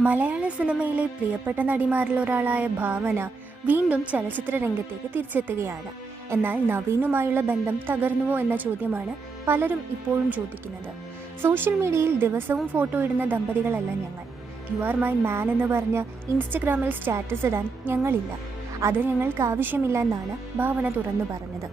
മലയാള സിനിമയിലെ പ്രിയപ്പെട്ട നടിമാരിൽ ഒരാളായ ഭാവന വീണ്ടും ചലച്ചിത്ര രംഗത്തേക്ക് തിരിച്ചെത്തുകയാണ്. എന്നാൽ നവീനുമായുള്ള ബന്ധം തകർന്നുവോ എന്ന ചോദ്യമാണ് പലരും ഇപ്പോഴും ചോദിക്കുന്നത്. സോഷ്യൽ മീഡിയയിൽ ദിവസവും ഫോട്ടോ ഇടുന്ന ദമ്പതികളല്ല ഞങ്ങൾ. യു ആർ മൈ മാൻ എന്ന് പറഞ്ഞ് ഇൻസ്റ്റഗ്രാമിൽ സ്റ്റാറ്റസ് ഇടാൻ ഞങ്ങളില്ല. അത് ഞങ്ങൾക്ക് ആവശ്യമില്ല എന്നാണ് ഭാവന തുറന്നു പറഞ്ഞത്.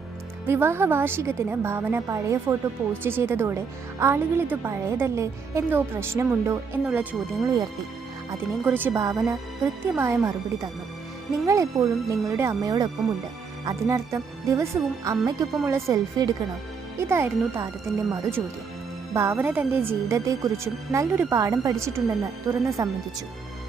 വിവാഹ വാർഷികത്തിന് ഭാവന പഴയ ഫോട്ടോ പോസ്റ്റ് ചെയ്തതോടെ ആളുകൾ ഇത് പഴയതല്ലേ? എന്തോ പ്രശ്നമുണ്ടോ? എന്നുള്ള ചോദ്യങ്ങൾ ഉയർത്തി. അതിനെക്കുറിച്ച് ഭാവന കൃത്യമായ മറുപടി തന്നു. നിങ്ങൾ എപ്പോഴും നിങ്ങളുടെ അമ്മയോടൊപ്പമുണ്ട്. അതിനർത്ഥം ദിവസവും അമ്മയ്ക്കൊപ്പമുള്ള സെൽഫി എടുക്കണോ. ഇതായിരുന്നു താരത്തിന്റെ മറുചോദ്യം. ഭാവന തന്റെ ജീവിതത്തെക്കുറിച്ചും നല്ലൊരു പാഠം പഠിച്ചിട്ടുണ്ടെന്ന് തുറന്ന് സമ്മതിച്ചു.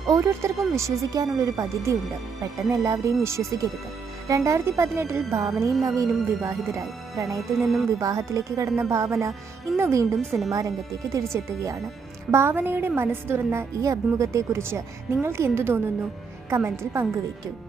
ഓരോരുത്തർക്കും വിശ്വസിക്കാനുള്ളൊരു പദ്ധതിയുണ്ട്. പെട്ടെന്ന് എല്ലാവരെയും വിശ്വസിക്കരുത്. രണ്ടായിരത്തി പതിനെട്ടിൽ ഭാവനയും നവീനും വിവാഹിതരായി. പ്രണയത്തിൽ നിന്നും വിവാഹത്തിലേക്ക് കടന്ന ഭാവന ഇന്ന് വീണ്ടും സിനിമാ രംഗത്തേക്ക് തിരിച്ചെത്തുകയാണ്. ഭാവനയുടെ മനസ്സ് തുറന്ന ഈ അഭിമുഖത്തെക്കുറിച്ച് നിങ്ങൾക്ക് എന്തു തോന്നുന്നു? കമന്റിൽ പങ്കുവയ്ക്കൂ.